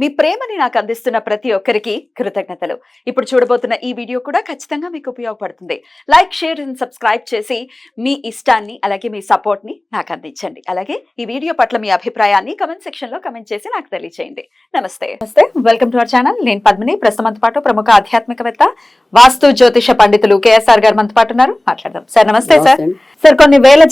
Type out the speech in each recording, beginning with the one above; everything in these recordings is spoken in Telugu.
మీ ప్రేమని నాకు అందిస్తున్న ప్రతి ఒక్కరికి కృతజ్ఞతలు. ఇప్పుడు చూడబోతున్న ఈ వీడియో కూడా ఖచ్చితంగా మీకు ఉపయోగపడుతుంది. లైక్ షేర్ అండ్ సబ్స్క్రైబ్ చేసి మీ ఇష్టాన్ని అలాగే మీ సపోర్ట్ని నాకు అందించండి. అలాగే ఈ వీడియో పట్ల మీ అభిప్రాయాన్ని కమెంట్ సెక్షన్లో కమెంట్ చేసి నాకు తెలియజేయండి నమస్తే. నమస్తే. Welcome to our channel. నేను పద్మిని. ప్రస్తుతంతో పాటు ప్రముఖ ఆధ్యాత్మికవేత్త వాస్తు జ్యోతిష పండితులు కేఎస్ఆర్ గారు మనతో పాటు ఉన్నారు. మాట్లాడదాం. సార్ నమస్తే సార్. సార్ కొన్ని వేల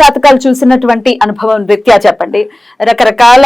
జాతకాలు చూసినటువంటి అనుభవం రీత్యా చెప్పండి. రకరకాల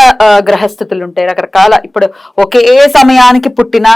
గ్రహస్థితులు ఉంటాయి. రకరకాల ఇప్పుడు ఒకే సమయానికి పుట్టిన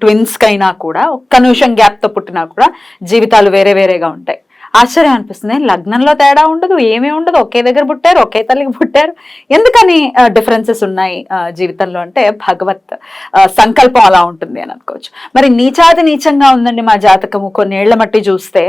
ట్విన్స్ కైనా కూడా ఒక్క నిమిషం గ్యాప్తో పుట్టినా కూడా జీవితాలు వేరే వేరేగా ఉంటాయి. ఆశ్చర్యం అనిపిస్తుంది. లగ్నంలో తేడా ఉండదు ఏమీ ఉండదు. ఒకే దగ్గర పుట్టారు ఒకే తల్లికి పుట్టారు. ఎందుకని డిఫరెన్సెస్ ఉన్నాయి జీవితంలో అంటే భగవత్ సంకల్పం అలా ఉంటుంది అని అనుకోవచ్చు. మరి నీచాది నీచంగా ఉందండి మా జాతకము. కొన్నేళ్ళ మట్టి చూస్తే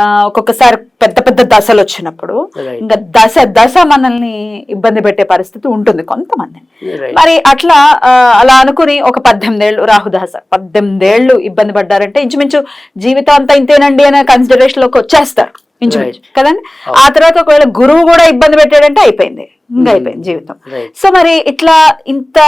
ఆ, ఒక్కొక్కసారి పెద్ద పెద్ద దశలు వచ్చినప్పుడు. ఇంకా దశ దశ మనల్ని ఇబ్బంది పెట్టే పరిస్థితి ఉంటుంది కొంతమంది. మరి అట్లా అలా అనుకుని ఒక పద్దెనిమిది ఏళ్ళు రాహుదాస పద్దెనిమిది ఏళ్ళు ఇబ్బంది పడ్డారంటే ఇంచుమించు జీవితం అంతా ఇంతేనండి అనే కన్సిడరేషన్లోకి వచ్చేస్తారు ఇంచుమించు. కదండి? ఆ తర్వాత ఒకవేళ గురువు కూడా ఇబ్బంది పెట్టాడంటే అయిపోయింది. ఇంకా Hmm. అయిపోయింది జీవితం. సో మరి ఇట్లా ఇంత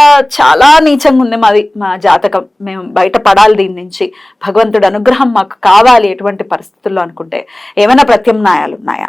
చాలా నీచంగా ఉంది మాది మా జాతకం. మేము బయట పడాలి దీని నుంచి. భగవంతుడి అనుగ్రహం మాకు కావాలి ఎటువంటి పరిస్థితుల్లో అనుకుంటే. ఏమైనా ప్రత్యామ్నాయాలు ఉన్నాయా?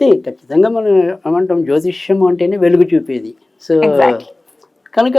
ఖచ్చితంగా మనం ఏమంటాం జ్యోతిష్యం అంటేనే వెలుగు చూపేది. సో. కనుక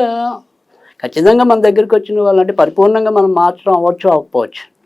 ఖచ్చితంగా మన దగ్గరికి వచ్చిన వాళ్ళంటే పరిపూర్ణంగా మనం మార్చడం అవ్వచ్చు అవ్వకపోవచ్చు.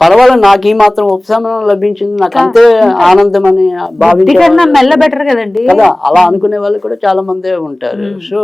పర్వాలేదు నాకు ఈ మాత్రం ఉపశమనం లభించింది నాకు అంతే ఆనందం అని భావించే కన్నా వాళ్ళు మెల్ల బెటర్ కదండి. కదా అలా అనుకునే వాళ్ళు కూడా చాలా మందే ఉంటారు. సో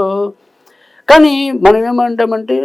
కానీ మనం ఏమంటామంటే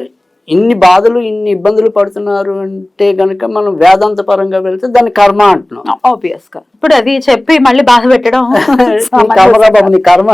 ఇన్ని బాధలు ఇన్ని ఇబ్బందులు పడుతున్నారు అంటే గనుక మనం వేదాంత పరంగా వెళ్తే దాన్ని కర్మ అంటున్నాం. ఆబ్వియస్గా. ఇప్పుడు అది చెప్పి మళ్ళీ బాధ పెట్టడం కర్మరా బాబు నీ కర్మ.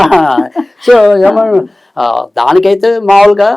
సో ఏమన్నా దానికైతే మామూలుగా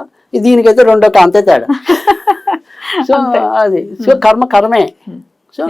దీనికైతే రెండో అంతే తేడా. సో అది. సో కర్మ కర్మే. సో.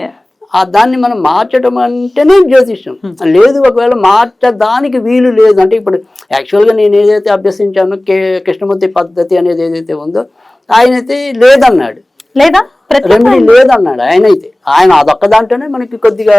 ఆ దాన్ని మనం మార్చడం అంటేనే జ్యోతిష్యం. లేదు ఒకవేళ మార్చడానికి వీలు లేదు అంటే ఇప్పుడు యాక్చువల్గా నేను ఏదైతే అభ్యసించానో కే కృష్ణమూర్తి పద్ధతి అనేది ఏదైతే ఉందో ఆయన అయితే లేదన్నాడు. లేదా? రెమెడీ లేదన్నాడు ఆయన అయితే ఆయన అదొక్క దాంట్లోనే మనకి కొద్దిగా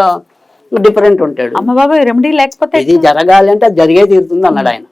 డిఫరెంట్ ఉంటాడు. అమ్మ బాబాయ్ రెమెడీ లేకపోతే ఇది జరగాలి అంటే అది జరిగే తీరుతుంది అన్నాడు ఆయన.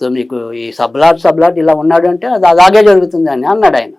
సో మీకు ఈ సబ్లాట్ సబ్లాట్ ఇలా ఉన్నాడు అంటే అది అలాగే జరుగుతుంది అని అన్నాడు ఆయన.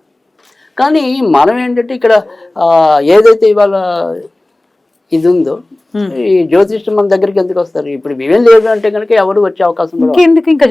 కానీ మనం ఏంటంటే ఇక్కడ ఏదైతే ఇవాళ ఇది ఉందో ఈ జ్యోతిష్యం మన దగ్గరికి ఎందుకు వస్తారు? ఇప్పుడు ఇవేం లేదు అంటే కనుక ఎవరు వచ్చే అవకాశం ఇంకెందుకు? ఇంకా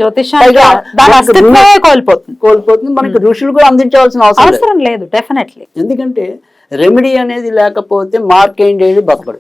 కోల్పోతుంది. కోల్పోతుంది. మనకి ఋషులు కూడా అందించవలసిన అవసరం లేదు. డెఫినెట్లీ ఎందుకంటే రెమెడీ అనేది లేకపోతే మార్కేండేయుడు బతకడు.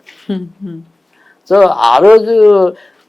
సో ఆ రోజు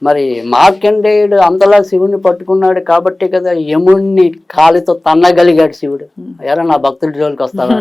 మరి మార్కండేయుడు అంతలా శివుణ్ణి పట్టుకున్నాడు కాబట్టి కదా యముణ్ణి కాలితో తన్నగలిగాడు శివుడు ఎరా నా భక్తుల జోలికి వస్తాడా.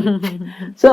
సో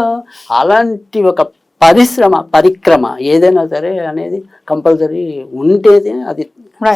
అలాంటి ఒక పరిశ్రమ పరిక్రమ ఏదైనా సరే అనేది కంపల్సరీ ఉంటేనే అది.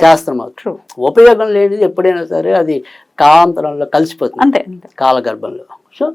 శాస్త్రం అవుతుంది. ఉపయోగం లేనిది ఎప్పుడైనా సరే అది కాలాంతరంలో కలిసిపోతుంది అంతే కాలగర్భంలో సో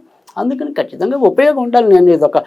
అందుకని ఖచ్చితంగా ఉపయోగం ఉండాలి. నేను ఇది ఒక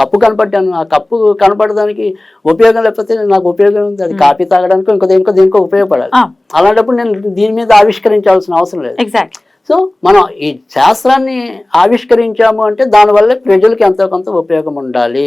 కప్పు కనపడ్డాను. ఆ కప్పు కనపడడానికి ఉపయోగం లేకపోతే నాకు ఉపయోగం ఉంది అది కాఫీ తాగడానికి ఇంకో దేనికో దేనికో ఉపయోగపడాలి. అలాంటప్పుడు నేను దీని మీద ఆవిష్కరించాల్సిన అవసరం లేదు. ఎగ్జాక్ట్లీ సో మనం ఈ శాస్త్రాన్ని ఆవిష్కరించాము అంటే దానివల్ల ప్రజలకి ఎంతో కొంత ఉపయోగం ఉండాలి.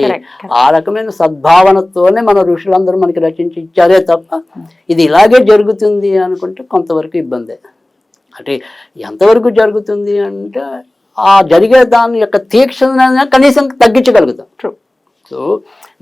ఆ రకమైన సద్భావనతోనే మన ఋషులందరూ మనకి రచించి ఇచ్చారే తప్ప ఇది ఇలాగే జరుగుతుంది అనుకుంటే కొంతవరకు ఇబ్బందే. అంటే ఎంతవరకు జరుగుతుంది అంటే ఆ జరిగే దాని యొక్క తీక్షణ కనీసం తగ్గించగలుగుతాం. సో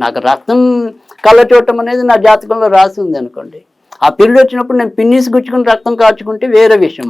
నాకు రక్తం కళ్ళ చూడటం అనేది నా జాతకంలో రాసి ఉంది అనుకోండి. ఆ పీరియడ్ వచ్చినప్పుడు నేను పిన్నిసి గుచ్చుకుని రక్తం కాచుకుంటే వేరే విషయం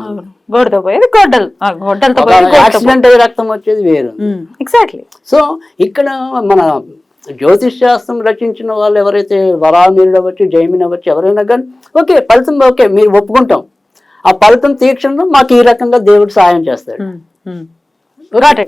పోయేది గొడ్డలు గొడ్డలతో యాక్సిడెంట్ అయ్యి రక్తం వచ్చేది వేరు ఎగ్జాక్ట్లీ సో ఇక్కడ మన జ్యోతిష్ శాస్త్రం రచించిన వాళ్ళు ఎవరైతే వరామీరుడు అవ్వచ్చు జైమిన్ అవ్వచ్చు ఎవరైనా కానీ ఓకే ఫలితం ఓకే మీరు ఒప్పుకుంటాం. ఆ ఫలితం తీక్షణలో మాకు ఈ రకంగా దేవుడు సాయం చేస్తాడు. గాట్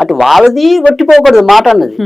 అంటే వాళ్ళది వట్టిపోకూడదు మాట అన్నది.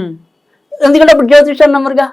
ఎందుకంటే అప్పుడు జ్యోతిషాన్ని నమ్మరుగా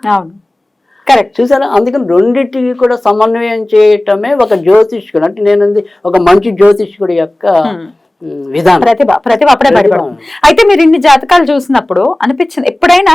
కరెక్ట్ చూసారా? అందుకని రెండింటికి కూడా సమన్వయం చేయటమే ఒక జ్యోతిష్కుడు. అంటే నేను ఒక మంచి జ్యోతిష్కుడి యొక్క ఉమ్, విధానం. ప్రతిభ ప్రతిభ అప్పుడే బయటపడుతుంది అయితే మీరు ఇన్ని జాతకాలు చూసినప్పుడు అనిపించింది ఎప్పుడైనా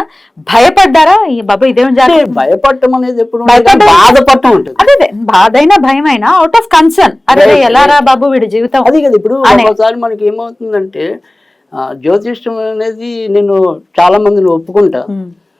భయపడ్డారా? ఈ బాబా ఇదేం జాతకం? భయపడటం అనేది ఎప్పుడు? బాధపడటం ఉంటుంది. అదే అదే బాధైనా భయమైనా అవుట్ ఆఫ్ కన్సర్న్ అరే ఎలా రా బాబు వీడి జీవితం? అది కదా ఇప్పుడు. ఒకసారి మనకి ఏమవుతుందంటే జ్యోతిష్యం అనేది నేను చాలా మందిని ఒప్పుకుంటా.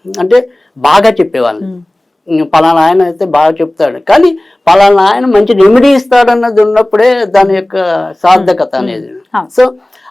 అంటే బాగా చెప్పేవాళ్ళని. ఉమ్, "ఉమ్, పలానా ఆయన అయితే బాగా చెప్తాడు. కానీ పలానా ఆయన మంచి రెమెడీ ఇస్తాడన్నది ఉన్నప్పుడే దాని యొక్క సార్థకత అనేది. సో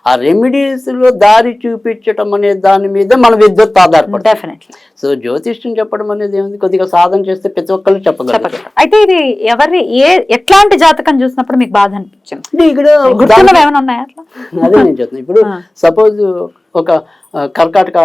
ఆ రెమెడీస్లో దారి చూపించటం అనే దాని మీద మన విద్యుత్ డెఫినెట్లీ సో జ్యోతిష్యం చెప్పడం అనేది ఏముంది? కొద్దిగా సాధన చేస్తే ప్రతి ఒక్కరు చెప్పగలరు చెప్పగలరు అయితే ఇది ఎవరి ఏ ఎట్లాంటి జాతకం చూసినప్పుడు మీకు బాధ అనిపించింది? ఇక్కడ అదే నేను చెప్తాను ఇప్పుడు. సపోజ్ ఒక కర్కాటక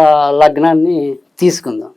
లగ్నాన్ని తీసుకుందాం.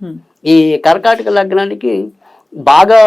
ఈ కర్కాటక లగ్నానికి బాగా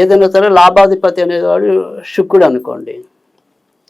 ఏదైనా సరే లాభాధిపతి అనేవాడు శుక్రుడు అనుకోండి.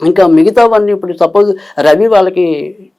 ఇంకా మిగతావన్నీ ఇప్పుడు సపోజ్ రవి వాళ్ళకి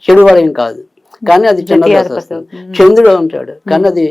చెడు ఏం కాదు కానీ అది చిన్న దశ వస్తుంది. చంద్రుడు ఉంటాడు కానీ అది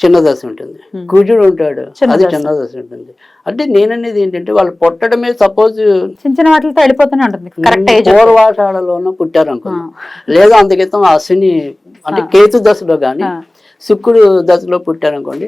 చిన్న దశ ఉంటుంది. కుజుడు ఉంటాడు అది. చిన్న దశ ఉంటుంది. అంటే నేననేది ఏంటంటే వాళ్ళు పుట్టడమే సపోజ్ చిన్న చిన్న వాటితో వెళ్ళిపోతూనే ఉంటుంది. పూర్వాషాఢలోనూ లేదా అంత క్రితం అశ్విని అంటే కేతు దశలో కానీ. శుక్రుడు దశలో పుట్టారు అనుకోండి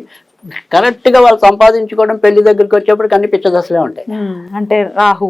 కరెక్ట్గా వాళ్ళు సంపాదించుకోవడం పెళ్ళి దగ్గరికి వచ్చేప్పటికి అన్ని పిచ్చ దశలే ఉంటాయి అంటే రాహు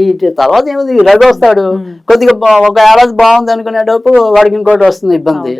ఈ తర్వాత ఏముంది? రవి వస్తాడు. కొద్దిగా ఒక ఏడాది బాగుంది అనుకునేటప్పుడు వాడికి ఇంకోటి వస్తుంది ఇబ్బంది.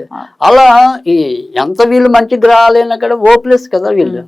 అలా ఈ ఎంత వీళ్ళు మంచి గ్రహాలైనా కూడా ఓప్లెస్ కదా వీళ్ళు.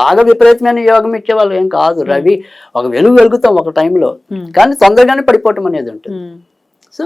బాగా విపరీతమైన యోగం ఇచ్చే వాళ్ళు ఏం కాదు. రవి ఒక వెలుగు వెలుగుతాం ఒక టైంలో కానీ తొందరగానే పడిపోవటం అనేది ఉంటుంది. సో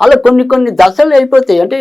అలా కొన్ని కొన్ని దశలు అయిపోతాయి. అంటే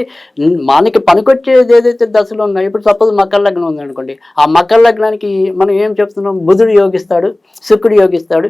మనకి పనికొచ్చేది ఏదైతే దశలు ఉన్నాయో ఇప్పుడు సపోజ్ మకర లగ్నం ఉందనుకోండి. ఆ మకర లగ్నానికి మనం ఏం చెప్తున్నాం? బుధుడు యోగిస్తాడు శుక్రుడు యోగిస్తాడు.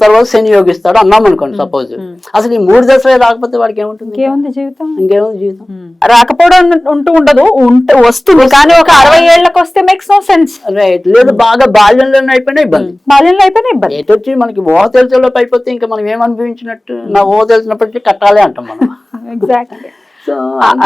తర్వాత శని యోగిస్తాడు అన్నాం అనుకోండి సపోజ్ అసలు ఈ మూడు దశలే రాకపోతే వాడికి ఏముంటుంది? ఇంకేముంది జీవితం? ఇంకేముంది జీవితం? రాకపోవడం ఉంటూ ఉండదు ఉంటే వస్తుంది. కానీ ఒక అరవై ఏళ్ళకి వస్తే మేక్స్ నో సెన్స్ రైట్ లేదు బాగా బాల్యంలోనే అయిపోయినా ఇబ్బంది. బాల్యంలో అయిపోయినా ఇబ్బంది. ఎటొచ్చి మనకి ఊహ తెలిసేలోపు అయిపోతే ఇంకా మనం ఏం అనుభవించినట్టు నా ఊహ తెలిసినప్పటికీ కట్టాలి అంటాం మనం. ఎగ్జాక్ట్లీ సో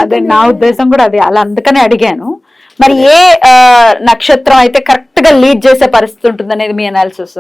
అదే నా ఉద్దేశం కూడా అదే. అలా అందుకనే అడిగాను. మరి ఏ నక్షత్రం అయితే కరెక్ట్గా లీడ్ చేసే పరిస్థితి ఉంటుంది అనేది మీ అనాలిసిస్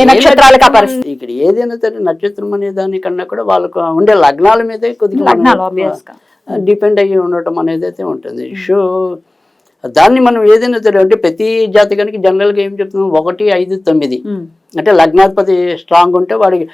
ఏ నక్షత్రాలకు పరిస్థితి? ఇక్కడ ఏదైనా సరే నక్షత్రం అనే దానికన్నా కూడా వాళ్ళకు ఉండే లగ్నాల మీదే కొద్దిగా. డిపెండ్ అయ్యి ఉండటం అనేది అయితే ఉంటుంది. సో దాన్ని మనం ఏదైనా సరే అంటే ప్రతి జాతకానికి జనరల్గా ఏం చెప్తున్నాం? ఒకటి ఐదు తొమ్మిది. అంటే లగ్నాధిపతి స్ట్రాంగ్ ఉంటే వాడికి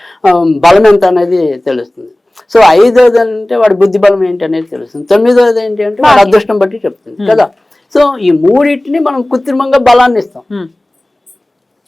బలం ఎంత అనేది తెలుస్తుంది. సో ఐదోది అంటే వాడి బుద్ధి బలం ఏంటి అనేది తెలుస్తుంది. తొమ్మిదోది ఏంటి అంటే వాడి అదృష్టం బట్టి చెప్తుంది. కదా? సో ఈ మూడింటిని మనం కృత్రిమంగా బలాన్ని ఇస్తాం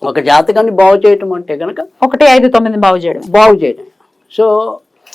ఒక జాతకాన్ని బాగు చేయటం అంటే కనుక ఒకటి ఐదు తొమ్మిది బాగు చేయడం బాగు చేయడం సో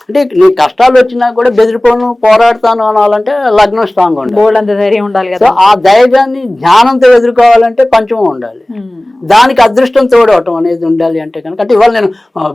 అంటే నీ కష్టాలు వచ్చినా కూడా బెదిరిపోను పోరాడతాను అనాలంటే లగ్నం స్ట్రాంగ్ ఉండాలి. ధైర్యం ఉండాలి సో కదా ఆ ధైర్యాన్ని జ్ఞానంతో ఎదుర్కోవాలంటే పంచమం ఉండాలి. ఉమ్. దానికి అదృష్టం తోడవటం అనేది ఉండాలి అంటే కనుక అంటే ఇవాళ నేను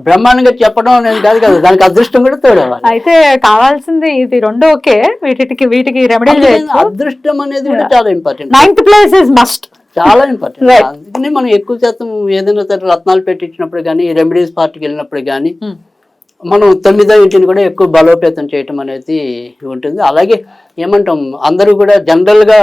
బ్రహ్మాండంగా చెప్పడం అనేది కాదు కదా దానికి అదృష్టం కూడా తోడవాలి అయితే కావాల్సింది ఇది రెండు ఓకే వీటికి వీటికి రెమెడీ అదృష్టం అనేది కూడా చాలా important ninth place is must చాలా ఇంపార్టెంట్ అందుకని మనం ఎక్కువ శాతం ఏదైనా సరే రత్నాలు పెట్టించినప్పుడు కానీ రెమెడీస్ పార్టీకి వెళ్ళినప్పుడు కానీ మనం తొమ్మిదో ఇంటిని కూడా ఎక్కువ బలోపేతం చేయటం అనేది ఉంటుంది. అలాగే ఏమంటాం అందరూ కూడా జనరల్గా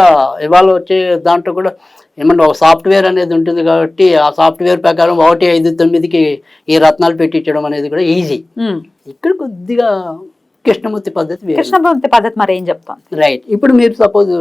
ఇవాళ వచ్చే దాంట్లో కూడా ఏమంటాం ఒక సాఫ్ట్వేర్ అనేది ఉంటుంది కాబట్టి ఆ సాఫ్ట్వేర్ ప్రకారం ఒకటి ఐదు తొమ్మిదికి ఈ రత్నాలు పెట్టించడం అనేది కూడా ఈజీ. ఇక్కడ కొద్దిగా కృష్ణమూర్తి పద్ధతి వేరు. కృష్ణభక్తి పద్ధతి మరి ఏం చెప్తాం? రైట్. ఇప్పుడు మీరు సపోజ్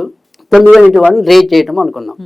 తొమ్మిదో ఇంటి వాడిని రేట్ చేయటం అనుకున్నాం.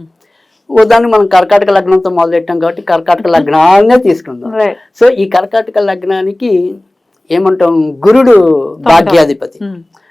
ఉదాహరణకి మనం కర్కాటక లగ్నంతో మొదలెట్టాం కాబట్టి కర్కాటక లగ్నాన్నే తీసుకుందాం. సో ఈ కర్కాటక లగ్నానికి ఏమంటాం గురుడు భాగ్యాధిపతి.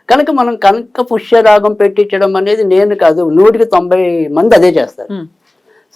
కనుక మనం కనుక పుష్యరాగం పెట్టించడం అనేది నేను కాదు నూటికి తొంభై మంది అదే చేస్తారు.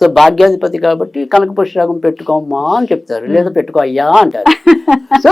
సో భాగ్యాధిపతి కాబట్టి కనక పుష్యరాగం పెట్టుకోమ్మా అని చెప్తారు లేదా పెట్టుకో అయ్యా అంటారు. సో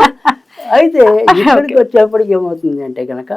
అయితే ఇక్కడికి వచ్చేప్పటికి ఏమవుతుంది అంటే కనుక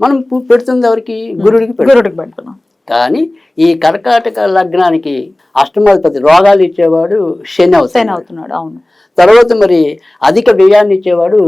మనం పెడుతుంది ఎవరికి? గురుడికి గురుడికి పెడుతున్నాం. కానీ ఈ కర్కాటక లగ్నానికి అష్టమాధిపతి రోగాలు ఇచ్చేవాడు శని సేన్ అవుతాడు అవుతున్నాడు అవును. తర్వాత మరి అధిక వ్యయాన్ని ఇచ్చేవాడు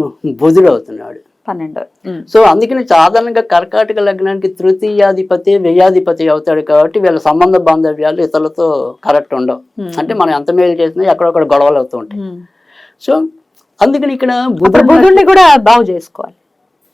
బుధుడు అవుతున్నాడు. పన్నెండు. సో అందుకని సాధారణంగా కర్కాటక లగ్నానికి తృతీయాధిపతి వ్యయాధిపతి అవుతాడు కాబట్టి వీళ్ళ సంబంధ బాంధవ్యాలు ఇతరులతో కరెక్ట్ ఉండవు. అంటే మనం ఎంత మేలు చేసినా ఎక్కడొక్కడ గొడవలు అవుతూ ఉంటాయి. సో అందుకని ఇక్కడ బుధుడు బుధుడిని కూడా బాగు చేసుకోవాలి.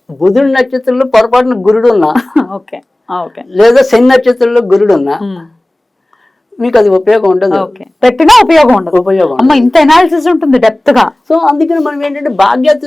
బుధుడి నక్షత్రంలో పొరపాటున గురుడు ఉన్నా ఓకే. లేదా శని నక్షత్రంలో గురుడు ఉన్నా. మీకు అది ఉపయోగం ఉండదు. పెట్టినా ఉపయోగం ఉండదు. ఉపయోగం అమ్మ ఇంత ఎనాలిసిస్ ఉంటుంది డెప్త్గా. సో అందుకని మనం ఏంటంటే భాగ్యత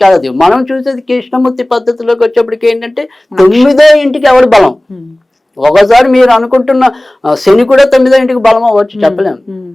కాదు అది. మనం చూసేది కృష్ణమూర్తి పద్ధతిలోకి వచ్చేప్పటికి ఏంటంటే తొమ్మిదో ఇంటికి ఎవడు బలం. ఒకసారి మీరు అనుకుంటున్న శని కూడా తొమ్మిదో ఇంటికి బలం అవ్వచ్చు చెప్పలేం. ఉమ్.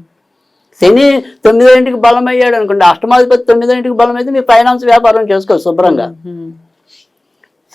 శని తొమ్మిదో ఇంటికి బలం అయ్యాడు అనుకోండి అష్టమాధిపతి తొమ్మిదో ఇంటికి బలం అయితే మీరు ఫైనాన్స్ వ్యాపారం చేసుకోవచ్చు శుభ్రంగా.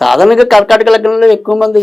సాధారణంగా కర్కాటక లగ్నంలో ఎక్కువ మంది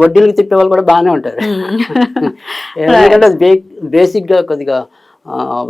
వడ్డీలకు తిప్పే వాళ్ళు కూడా బాగానే ఉంటారు. ఎందుకంటే అది బేసిక్గా కొద్దిగా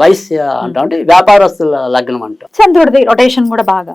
వైశ్య అంట అంటే వ్యాపారస్తుల లగ్నం అంట. చంద్రుడిది రొటేషన్ కూడా బాగా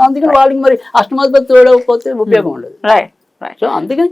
అందుకని వాళ్ళకి మరి అష్టమాధిపతి తోడకపోతే ఉపయోగం ఉండదు. రైట్ సో అందుకని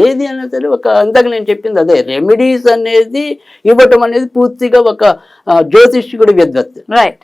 ఏది అనేది ఒక ఇందాక నేను చెప్పింది అదే రెమెడీస్ అనేది ఇవ్వటం అనేది పూర్తిగా ఒక ఆ, జ్యోతిష్కుడి విద్వత్ రైట్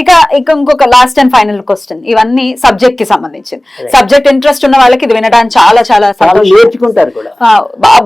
ఇక ఇక ఇంకొక లాస్ట్ అండ్ ఫైనల్ క్వశ్చన్ ఇవన్నీ సబ్జెక్ట్కి సంబంధించింది. సబ్జెక్ట్ ఇంట్రెస్ట్ ఉన్న వాళ్ళకి ఇది వినడానికి చాలా చాలా నేర్చుకుంటారు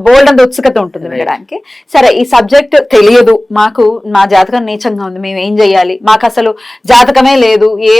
బోల్డ్ అంత ఉత్సుకత ఉంటుంది వినడానికి. సరే ఈ సబ్జెక్ట్ తెలియదు. మాకు మా జాతకం నీచంగా ఉంది. మేము ఏం చెయ్యాలి మాకు అసలు జాతకమే లేదు. ఏ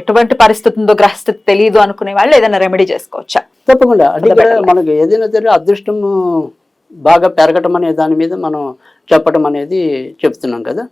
ఎటువంటి పరిస్థితి ఉందో గ్రహస్థితి తెలియదు అనుకునే వాళ్ళు ఏదైనా రెమెడీ చేసుకోవచ్చా? తప్పకుండా. అది కూడా మనకు ఏదైనా సరే అదృష్టం బాగా పెరగటం అనే దాని మీద మనం చెప్పటం అనేది చెప్తున్నాం కదా.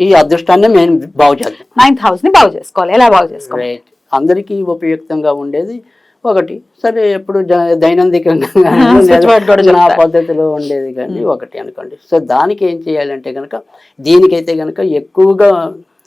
ఈ అదృష్టాన్ని మేము బాగు చేద్దాం నైన్త్ హౌస్ని బాగు చేసుకోవాలి. ఎలా బాగు చేసుకోవాలి? రైట్ అందరికీ ఉపయుక్తంగా ఉండేది ఒకటి. సరే ఎప్పుడు దైనందికంగా నా. పద్ధతిలో ఉండేది కానీ ఒకటి అనుకోండి. సో దానికి ఏం చేయాలంటే కనుక దీనికైతే కనుక ఎక్కువగా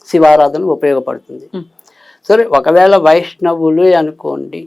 శివారాధన ఉపయోగపడుతుంది. Hmm. సరే ఒకవేళ వైష్ణవులు అనుకోండి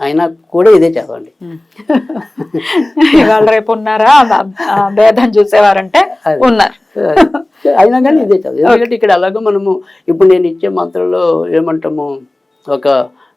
అయినా కూడా ఇదే చదవండి ఇవాళ రేపు ఉన్నారా భేదం చూసేవారంటే. ఉన్నారు అయినా కానీ ఇదే చదువు ఎందుకంటే ఇక్కడ అలాగే మనము ఇప్పుడు నేను ఇచ్చే మంత్రంలో ఏమంటాము ఒక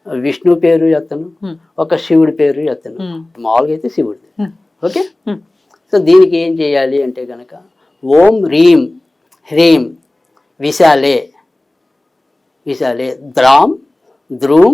విష్ణు పేరు ఎత్తను. ఒక శివుడి పేరు ఎత్తను. మామూలుగా అయితే శివుడిది. ఓకే. సో దీనికి ఏం చేయాలి అంటే కనుక ఓం హ్రీం హ్రీం విశాలే విశాలే ద్రాం ద్రూం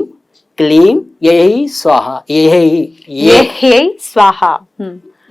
క్లీం ఏహి స్వాహ ఏహి ఏ. ఏ హే స్వాహ.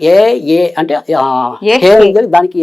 ఏ ఏ అంటే ఏ హే హే. ఉంది, దానికి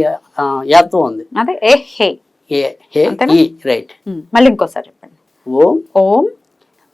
యాత్వం ఉంది. అదే ఏ హే ఏ హే? ఈ రైట్. మళ్ళీ ఇంకోసారి చెప్పండి. ఓం. ఓం.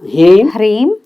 హ్రీం హ్రీం.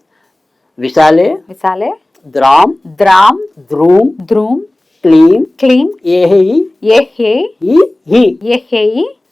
విశాలే. విశాలే. ద్రాం. ద్రాం. ద్రూం. ద్రూం. క్లీం. క్లీం. ఏహి. ఏ హే ఈ హి. ఏ హే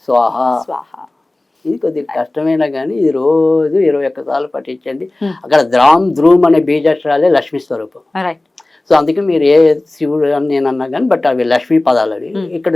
స్వాహ. స్వాహ. ఇది కొద్దిగా కష్టమైనా కానీ ఇది రోజు ఇరవై ఒక్క సార్లు పఠించండి. అక్కడ ద్రామ్ ధ్రూమ్ అనే బీజాక్షరాలే లక్ష్మీ స్వరూపం. సో అందుకే మీరు ఏ శివుడు అని నేను అన్నా కానీ బట్ అవి లక్ష్మీ పదాలు అవి. ఇక్కడ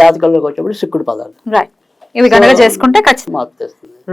జాతకంలోకి వచ్చేప్పుడు శుక్రుడు పదాలు. రైట్ ఇవి కనుక చేసుకుంటే ఖచ్చితంగా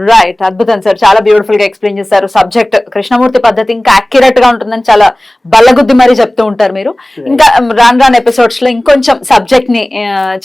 రైట్ అద్భుతం సార్. చాలా బ్యూటిఫుల్గా ఎక్స్ప్లెయిన్ చేశారు సబ్జెక్ట్ కృష్ణమూర్తి పద్ధతి ఇంకా అక్యురేట్గా ఉంటుందని చాలా బల్లగుద్ది మరీ చెప్తూ ఉంటారు మీరు. ఇంకా రాను రాను ఎపిసోడ్స్లో ఇంకొంచెం సబ్జెక్ట్ని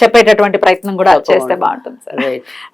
చెప్పేటటువంటి ప్రయత్నం కూడా చేస్తే బాగుంటుంది sir.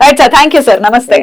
Right sir thank you sir నమస్తే